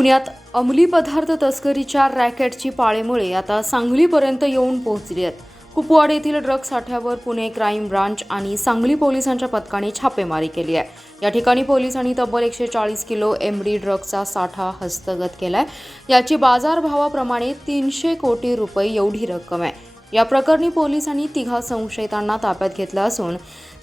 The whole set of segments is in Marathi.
पुण्यात अंमली पदार्थ तस्करीच्या रॅकेटची पाळेमुळे आता सांगलीपर्यंत येऊन पोहोचली आहेत. कुपवाड येथील ड्रग साठ्यावर पुणे क्राईम ब्रांच आणि सांगली पोलिसांच्या पथकाने छापेमारी केली आहे. या ठिकाणी पोलिसांनी तब्बल एकशे चाळीस किलो एम डी ड्रगचा साठा हस्तगत केलाय. याची बाजारभावाप्रमाणे तीनशे कोटी रुपये एवढी रक्कम आहे. या प्रकरणी पोलिसांनी तिघा संशयितांना ताब्यात घेतलं असून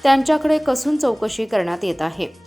त्यांच्याकडे कसून चौकशी करण्यात येत आहे.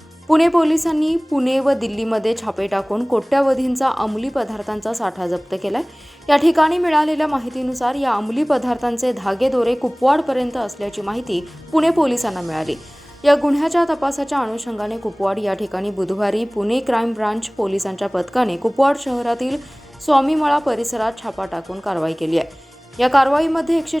पुणे पोलिसांनी पुणे व दिल्लीमध्ये छापे टाकून कोट्यावधींचा अंमली पदार्थांचा साठा जप्त केलाय. या ठिकाणी मिळालेल्या माहितीनुसार या अंमली पदार्थांचे धागेदोरे कुपवाडपर्यंत असल्याची माहिती पुणे पोलिसांना मिळाली. या गुन्ह्याच्या तपासाच्या अनुषंगाने कुपवाड या ठिकाणी बुधवारी पुणे क्राईम ब्रांच पोलिसांच्या पथकाने कुपवाड शहरातील स्वामीमळा परिसरात छापा टाकून कारवाई केली आहे. या कारवाईमध्ये एकशे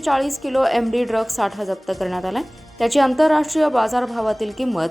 चाळीस किलो एम डी ड्रग साठा जप्त करण्यात आलाय. त्याची आंतरराष्ट्रीय बाजारभावातील किंमत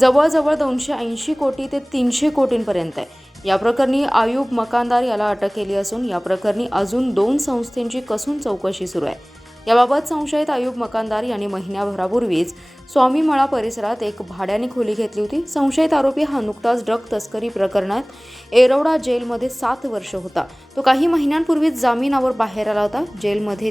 जवळजवळ दोनशे ऐंशी कोटी ते तीनशे कोटींपर्यंत आहे. या प्रकरणी आयुब मकानदार याला अटक केली असून या प्रकरणी अजून दोन संस्थांची कसून चौकशी सुरू आहे. याबाबत संशयित आयुब मकानदार यांनी महिन्याभरापूर्वीच स्वामीमळा परिसरात एक भाड्याने खोली घेतली होती. संशयित आरोपी हा नुकताच ड्रग तस्करी प्रकरणात एरवडा जेलमध्ये सात वर्ष होता. तो काही महिन्यांपूर्वीच जामिनावर बाहेर आला होता. जेलमध्ये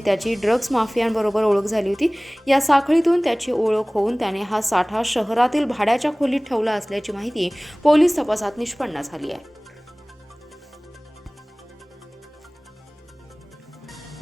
त्याची ड्रग्ज माफियांबरोबर ओळख झाली होती. या साखळीतून त्याची ओळख होऊन त्याने हा साठा शहरातील भाड्याच्या खोलीत ठेवला असल्याची माहिती पोलीस तपासात निष्पन्न झाली आहे.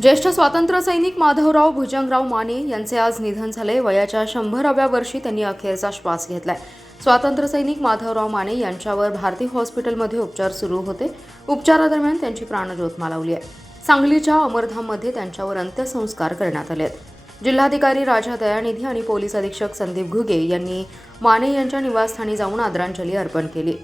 ज्येष्ठ स्वातंत्र्य सैनिक माधवराव भुजंगराव माने यांचे आज निधन झाले. वयाच्या शंभराव्या वर्षी त्यांनी अखेरचा श्वास घेतलाय. स्वातंत्र्य सैनिक माधवराव माने यांच्यावर भारती हॉस्पिटलमध्ये उपचार सुरू होते. उपचारादरम्यान त्यांची प्राणज्योत मालवली आहे. सांगलीच्या अमरधाममध्ये त्यांच्यावर अंत्यसंस्कार करण्यात आले आहेत. जिल्हाधिकारी राजा दयानिधी आणि पोलीस अधीक्षक संदीप घुगे यांनी माने यांच्या निवासस्थानी जाऊन आदरांजली अर्पण केली.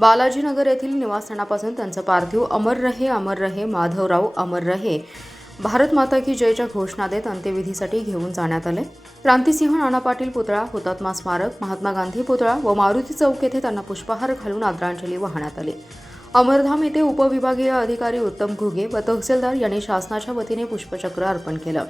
बालाजीनगर येथील निवासस्थानापासून त्यांचं पार्थिव अमर रहे अमर रहे माधवराव अमर रहे भारत माता की जयच्या घोषणा देत अंत्यविधीसाठी घेऊन जाण्यात आले. क्रांतिसिंह नाना पाटील पुतळा हुतात्मा स्मारक महात्मा गांधी पुतळा व मारुती चौक येथे त्यांना पुष्पहार घालून आदरांजली वाहण्यात आली. अमरधाम येथे उपविभागीय अधिकारी उत्तम घुगे व तहसीलदार यांनी शासनाच्या वतीने पुष्पचक्र अर्पण केलं.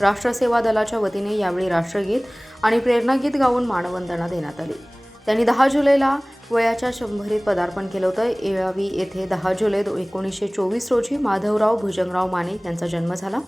राष्ट्रसेवा दलाच्या वतीने यावेळी राष्ट्रगीत आणि प्रेरणागीत गाऊन मानवंदना देण्यात आली. त्यांनी दहा जुलैला वयाच्या शंभरीत पदार्पण केलं होतं. एळावी येथे दहा जुलै एकोणीसशे चोवीस रोजी माधवराव भुजंगराव माने यांचा जन्म झाला.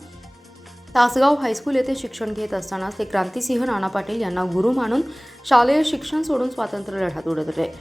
तासगाव हायस्कूल येथे शिक्षण घेत असतानाच ते क्रांतिसिंह नाना पाटील यांना गुरु मानून शालेय शिक्षण सोडून स्वातंत्र्य लढ्यात उडत होते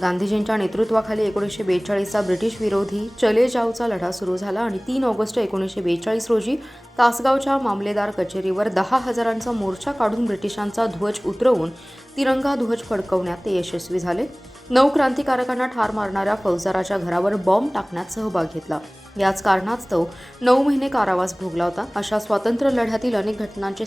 गांधीजींच्या नेतृत्वाखाली एकोणीसशे बेचाळीसचा ब्रिटिश विरोधी चले जावचा लढा सुरू झाला आणि तीन ऑगस्ट एकोणीसशे बेचाळीस रोजी तासगावच्या मामलेदार कचेरीवर दहा हजारांचा मोर्चा काढून ब्रिटिशांचा ध्वज उतरवून तिरंगा ध्वज फडकवण्यात ते यशस्वी झाले. नऊ क्रांतिकारकांना ठार मारणाऱ्या फौजदाराच्या घरावर बॉम्ब टाकण्यात सहभाग घेतला. याच कारणास्तव नऊ महिने कारावास भोगला होता. अशा स्वातंत्र्य लढ्यातील अनेक घटनांचे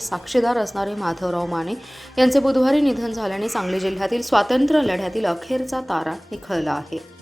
साक्षीदार असणारे माधवराव माने यांचे बुधवारी निधन झाल्याने सांगली जिल्ह्यातील स्वातंत्र्य लढ्यातील अखेरचा तारा निखळला आहे.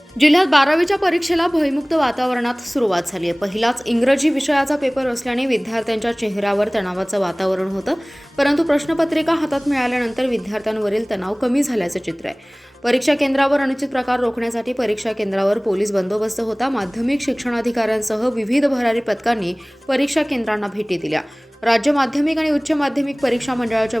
जिल्ह्यात बारावीच्या परीक्षेला भयमुक्त वातावरणात सुरुवात झाली आहे. पहिलाच इंग्रजी विषयाचा पेपर असल्याने विद्यार्थ्यांच्या चेहऱ्यावर तणावाचं वातावरण होतं. परंतु प्रश्नपत्रिका हातात मिळाल्यानंतर विद्यार्थ्यांवरील तणाव कमी झाल्याचं चित्र आहे. परीक्षा केंद्रावर अनुचित प्रकार रोखण्यासाठी परीक्षा केंद्रावर पोलीस बंदोबस्त होता. माध्यमिक शिक्षणाधिकाऱ्यांसह विविध भरारी पथकांनी परीक्षा केंद्रांना भेटी दिल्या. राज्य माध्यमिक आणि उच्च माध्यमिक परीक्षा मंडळाच्या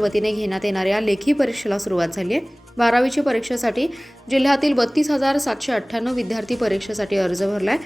वतीने घेण्यात येणाऱ्या लेखी परीक्षेला सुरुवात झाली आहे. बारावीच्या परीक्षेसाठी जिल्ह्यातील बत्तीस हजार सातशे अठ्ठ्याण्णव विद्यार्थी परीक्षेसाठी अर्ज भरलाय.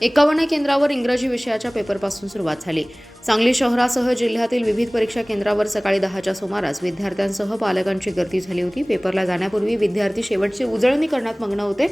एकावन्न केंद्रावर इंग्रजी विषयाच्या पेपरपासून सुरुवात झाली. सांगली शहरासह जिल्ह्यातील विविध परीक्षा केंद्रावर सकाळी दहाच्या सुमारास विद्यार्थ्यांसह पालकांची गर्दी झाली होती. पेपरला जाण्यापूर्वी विद्यार्थी शेवटची उजळणी करण्यात मग्न होते.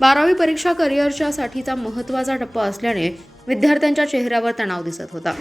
बारावी परीक्षा करिअरच्या साठीचा महत्त्वाचा टप्पा असल्याने विद्यार्थ्यांच्या चेहऱ्यावर तणाव दिसत होता.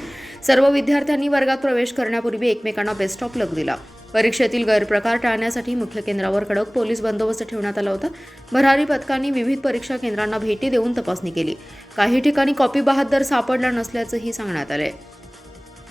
सर्व विद्यार्थ्यांनी वर्गात प्रवेश करण्यापूर्वी एकमेकांना बेस्ट ऑफ लक दिला. परीक्षेतील गैरप्रकार टाळण्यासाठी मुख्य केंद्रावर कडक पोलीस बंदोबस्त ठेवण्यात आला होता. भरारी पथकांनी विविध परीक्षा केंद्रांना भेटी देऊन तपासणी केली. काही ठिकाणी कॉपी बहादर सापडला नसल्याचंही सांगण्यात आलंय.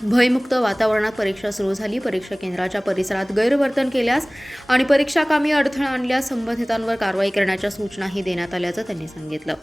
भयमुक्त वातावरणात परीक्षा सुरू झाली. परीक्षा केंद्राच्या परिसरात गैरवर्तन केल्यास आणि परीक्षा कामी अडथळा आणल्यास संबंधितांवर कारवाई करण्याच्या सूचनाही देण्यात आल्याचं त्यांनी सांगितलं.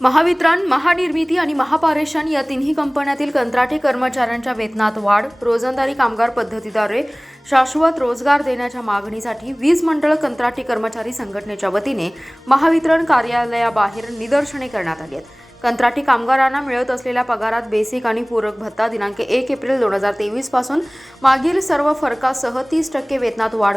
महावितरण महानिर्मिती आणि महापारेषण या तिन्ही कंपन्यातील कंत्राटी कर्मचाऱ्यांच्या वेतनात वाढ रोजंदारी कामगार पद्धतीद्वारे शाश्वत रोजगार देण्याच्या मागणीसाठी वीज मंडळ कंत्राटी कर्मचारी संघटनेच्या वतीने महावितरण कार्यालयाबाहेर निदर्शने करण्यात आली आहेत. कंत्राटी कामगारांना मिळत असलेल्या पगारात बेसिक आणि पूरक भत्ता दिनांक एक एप्रिल दोन हजार तेवीसपासून मागील सर्व फरकासह तीस टक्के वेतनात वाढ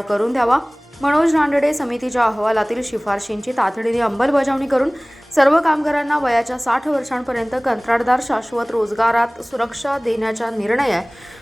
करून द्यावा. मनोज रानडे समितीच्या अहवालातील शिफारशींची तातडीने अंमलबजावणी करून सर्व कामगारांना वयाच्या साठ वर्षांपर्यंत कंत्राटदार शाश्वत रोजगारात सुरक्षा देण्याचा निर्णय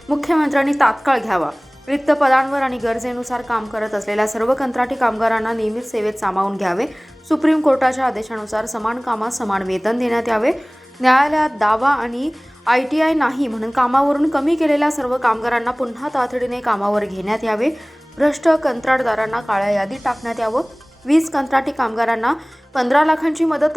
मुख्यमंत्र्यांनी तात्काळ घ्यावा. रिक्त पदांवर आणि गरजेनुसार काम करत असलेल्या सर्व कंत्राटी कामगारांना नियमित सेवेत सामावून घ्यावे. सुप्रीम कोर्टाच्या आदेशानुसार समान कामात समान वेतन देण्यात यावे. न्यायालयात दावा आणि आय टी आय नाही म्हणून कामावरून कमी केलेल्या सर्व कामगारांना पुन्हा तातडीने कामावर घेण्यात यावे. भ्रष्ट कंत्राटदारांना काळ्या यादीत टाकण्यात यावं. वीज कंत्राटी कामगारांना पंधरा लाखांची मदत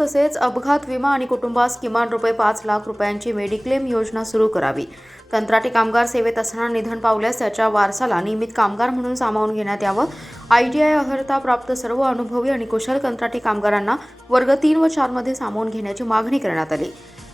तसेच अपघात विमा आणि कुटुंबास किमान रुपये पाच लाख रुपयांची मेडिक्लेम योजना सुरू करावी. कंत्राटी कामगार सेवेत असताना निधन पावल्यास त्याच्या वारसाला नियमित कामगार म्हणून सामावून घेण्यात यावं. आय टी आय अर्हता प्राप्त सर्व अनुभवी आणि कुशल कंत्राटी कामगारांना वर्ग तीन व चारमध्ये सामावून घेण्याची मागणी करण्यात आली.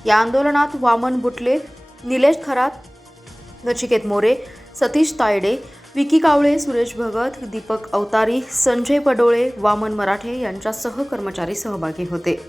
या आंदोलनात वामन बुटले निलेश खरात नचिकेत मोरे सतीश तायडे विकी कावळे सुरेश भगत दीपक अवतारी संजय पडोळे वामन मराठे यांच्यासह कर्मचारी सहभागी होते.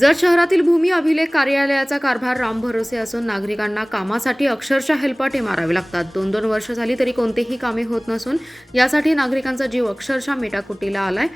जत शहरातील भूमी अभिलेख कार्यालयाचा कारभार रामभरोसे असून नागरिकांना कामासाठी अक्षरशः हेलपाटे मारावे लागतात. दोन दोन वर्ष झाली तरी कोणतेही कामे होत नसून यासाठी नागरिकांचा जीव अक्षरशः मेटाकुटीला आलाय.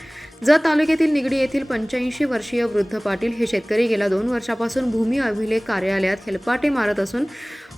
जत तालुक्यातील निगडी येथील पंच्याऐंशी वर्षीय वृद्ध पाटील हे शेतकरी गेल्या दोन वर्षापासून भूमी अभिलेख कार्यालयात हेलपाटे मारत असून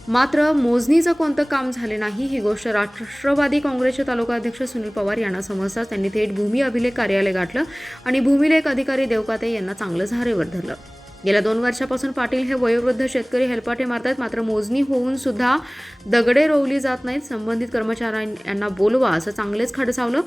मात्र मोजणीचं कोणतं काम झाले नाही ही गोष्ट राष्ट्रवादी काँग्रेसचे तालुकाध्यक्ष सुनील पवार यांना समजताच त्यांनी थेट भूमी अभिलेख कार्यालय गाठलं आणि भूमिलेख अधिकारी देवकाते यांना चांगलं झारेवर धरलं. गेल्या दोन वर्षापासून पाटील हे वयोवृद्ध शेतकरी हेलपाटे मारतात. मात्र मोजणी होऊन सुद्धा दगडे रोवली जात नाहीत. संबंधित कर्मचाऱ्यांना बोलवा असं चांगलेच खडसावलं.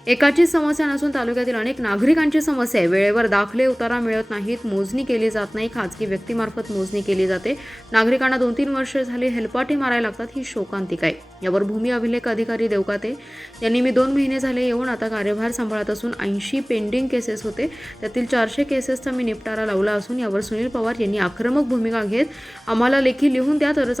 एकाचीच समस्या नसून तालुक्यातील अनेक नागरिकांची समस्या आहे. वेळेवर दाखले उतारा मिळत नाहीत. मोजणी केली जात नाही. खाजगी व्यक्तीमार्फत मोजणी केली जाते. नागरिकांना दोन तीन वर्ष झाली हेलपाटे मारायला लागतात. ही शोकांतिक आहे. यावर भूमी अभिलेख अधिकारी देवकाते यांनी मी दोन महिने झाले येऊन आता कार्यभार सांभाळत असून ऐंशी पेंडिंग केसेस होते. त्यातील चारशे केसेसचा मी निपटारा लावला असून यावर सुनील पवार यांनी आक्रमक भूमिका घेत आम्हाला लेखी लिहून द्या तरच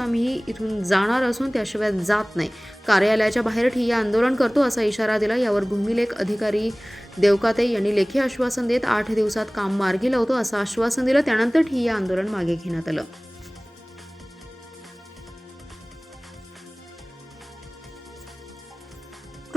आम्ही इथून जाणार असून त्याशिवाय जात नाही. कार्यालयाच्या बाहेर ठिय्या आंदोलन करतो असा इशारा दिला. यावर भूमिलेख अधिकारी देवकाते यांनी लेखी आश्वासन देत आठ दिवसात काम मार्गी लावतो असं आश्वासन दिलं. त्यानंतर ठिय्या आंदोलन मागे घेण्यात आलं.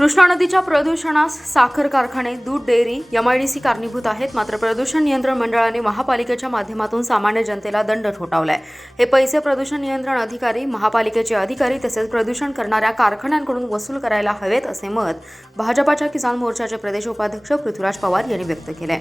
कृष्णा नदीच्या प्रदूषणास साखर कारखाने दूध डेअरी एमआयडीसी कारणीभूत आहेत. मात्र प्रदूषण नियंत्रण मंडळाने महापालिकेच्या माध्यमातून सामान्य जनतेला दंड ठोठावलाय. हे पैसे प्रदूषण नियंत्रण अधिकारी महापालिकेचे अधिकारी तसेच प्रदूषण करणाऱ्या कारखान्यांकडून वसूल करायला हवेत असे मत भाजपाच्या किसान मोर्चाचे प्रदेश उपाध्यक्ष पृथ्वीराज पवार यांनी व्यक्त केले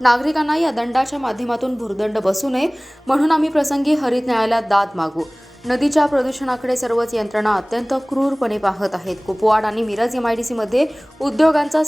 नागरिकांना या दंडाच्या माध्यमातून भुर्दंड बसू नये म्हणून आम्ही प्रसंगी हरित न्यायालयात दाद मागू. नदीच्या प्रदूषणाकडे सर्वच यंत्रणा अत्यंत क्रूरपणे पाहत आहेत. कुपवाड आणि मिरज एमआयडीसीमध्ये उद्योगांचा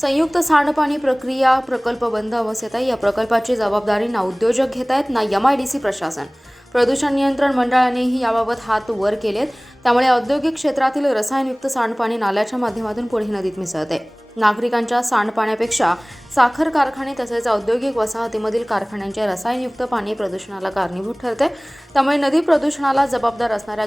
संयुक्त सांडपाणी प्रक्रिया प्रकल्प बंद अवस्थेत आहे या प्रकल्पाची जबाबदारी ना उद्योजक घेत आहेत ना एमआयडीसी प्रशासन. प्रदूषण नियंत्रण मंडळानेही याबाबत हात वर केलेत. त्यामुळे औद्योगिक क्षेत्रातील रसायनयुक्त सांडपाणी नाल्याच्या माध्यमातून पुढे नदीत मिसळत. आहे नागरिकांच्या सांडपाण्यापेक्षा साखर कारखाने तसेच औद्योगिक वसाहतीमधील कारखान्यांचे रसायनयुक्त पाणी प्रदूषणाला कारणीभूत ठरते. त्यामुळे नदी प्रदूषणाला जबाबदार असणाऱ्या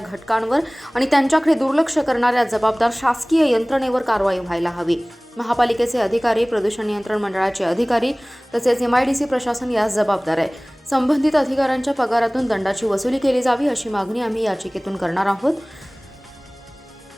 घटकांवर आणि त्यांच्याकडे दुर्लक्ष करणाऱ्या जबाबदार शासकीय यंत्रणेवर कारवाई व्हायला हवी. महापालिकेचे अधिकारी प्रदूषण नियंत्रण मंडळाचे अधिकारी तसेच एम आय डी सी प्रशासन यास जबाबदार आहे. संबंधित अधिकाऱ्यांच्या पगारातून दंडाची वसुली केली जावी अशी मागणी आम्ही याचिकेतून करणार आहोत.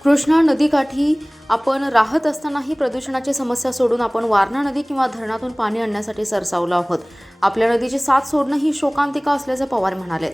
कृष्णा नदीकाठी आपण राहत असतानाही प्रदूषणाची समस्या सोडून आपण वारणा नदी किंवा धरणातून पाणी आणण्यासाठी सरसावलो आहोत. आपल्या नदीची साथ सोडणं ही शोकांतिका असल्याचं पवार म्हणाले.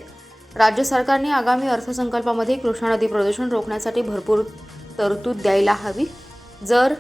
राज्य सरकारने आगामी अर्थसंकल्पामध्ये कृष्णा नदी प्रदूषण रोखण्यासाठी भरपूर तरतूद द्यायला हवी. जर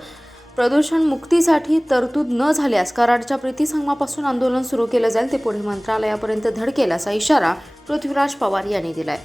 प्रदूषण मुक्तीसाठी तरतूद न झाल्यास कराडच्या प्रीतीसंगमापासून आंदोलन सुरू केलं जाईल ते पुढे मंत्रालयापर्यंत धडकेल असा इशारा पृथ्वीराज पवार यांनी दिलाय.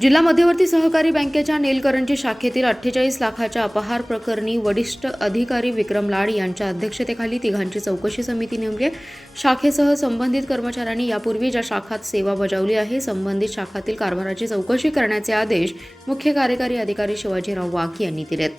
जिल्हा मध्यवर्ती सहकारी बँकेच्या नीलकरंजी शाखेतील अठ्ठेचाळीस लाखाच्या अपहार प्रकरणी वरिष्ठ अधिकारी विक्रम लाड यांच्या अध्यक्षतेखाली तिघांची चौकशी समिती नेमली आहे. शाखेसह संबंधित कर्मचाऱ्यांनी यापूर्वी ज्या शाखात सेवा बजावली आहे संबंधित शाखातील कारभाराची चौकशी करण्याचे आदेश मुख्य कार्यकारी अधिकारी शिवाजीराव वाघ यांनी दिलेत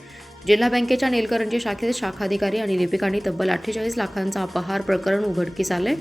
जिल्हा बँकेच्या नीलकरंजी शाखेत शाखाधिकारी आणि लिपिकांनी तब्बल अठ्ठेचाळीस लाखांचा अपहार प्रकरण उघडकीस आलंय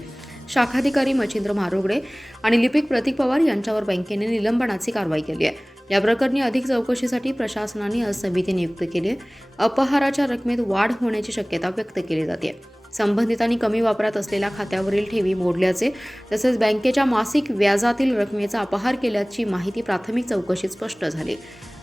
शाखाधिकारी मच्छिंद्र मारोगडे आणि लिपिक प्रतीक पवार यांच्यावर बँकेने निलंबनाची कारवाई केली आहे. या प्रकरणी अधिक चौकशीसाठी प्रशासनाने आज समिती नियुक्त केली आहे. अपहाराच्या रकमेत वाढ होण्याची शक्यता व्यक्त केली जाते. संबंधितांनी कमी वापरात असलेल्या खात्यावरील ठेवी मोडल्याचे तसेच बँकेच्या मासिक व्याजातील रकमेचा अपहार केल्याची माहिती प्राथमिक चौकशीत स्पष्ट झाली.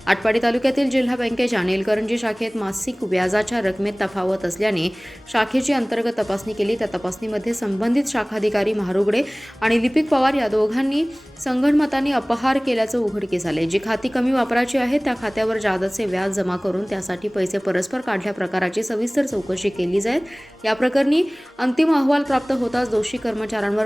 आटपाडी तालुक्यातील जिल्हा बँकेच्या नेलकरंजी शाखेत मासिक व्याजाच्या रकमेत तफावत असल्याने शाखेची अंतर्गत तपासणी केली. त्या तपासणीमध्ये संबंधित शाखाधिकारी महारुगडे आणि लिपिक पवार या दोघांनी संगणमताने अपहार केल्याचं उघडकीस आले जी खाती कमी वापराची आहेत त्या खात्यावर जादाचे व्याज जमा करून त्यासाठी पैसे परस्पर काढल्या प्रकाराची सविस्तर चौकशी केली जाईल. या प्रकरणी अंतिम अहवाल प्राप्त होताच दोषी कर्मचाऱ्यांवर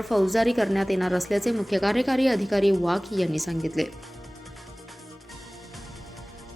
फौजदारी करण्यात येणार असल्याचे मुख्य कार्यकारी अधिकारी वाघ यांनी सांगितले.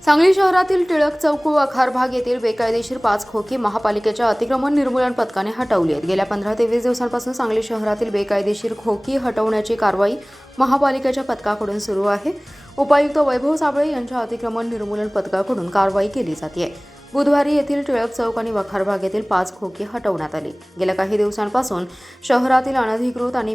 सांगली शहरातील टिळक चौक व अखार भाग येथील बेकायदेशीर पाच खोकी महापालिकेच्या अतिक्रमण निर्मूलन पथकाने हटवली आहेत. गेल्या पंधरा ते वीस दिवसांपासून सांगली शहरातील बेकायदेशीर खोकी हटवण्याची कारवाई महापालिकेच्या पथकाकडून सुरू आहे. उपायुक्त वैभव साबळे यांच्या अतिक्रमण निर्मूलन पथकाकडून कारवाई केली जाते. बुधवारी येथील टिळक चौक आणि वखारबाग येथील पाच खोकी हटवण्यात आली. गेल्या काही दिवसांपासून शहरातील अनधिकृत आणि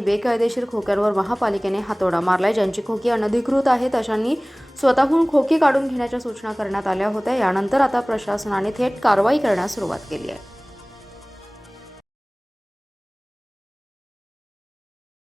बेकायदेशीर खोक्यांवर महापालिकेने हातोडा मारलाय. ज्यांची खोकी अनधिकृत आहेत अशांनी स्वतःहून खोकी काढून घेण्याच्या सूचना करण्यात आल्या होत्या. यानंतर आता प्रशासनाने थेट कारवाई करण्यास सुरुवात केली आहे.